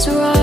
was right.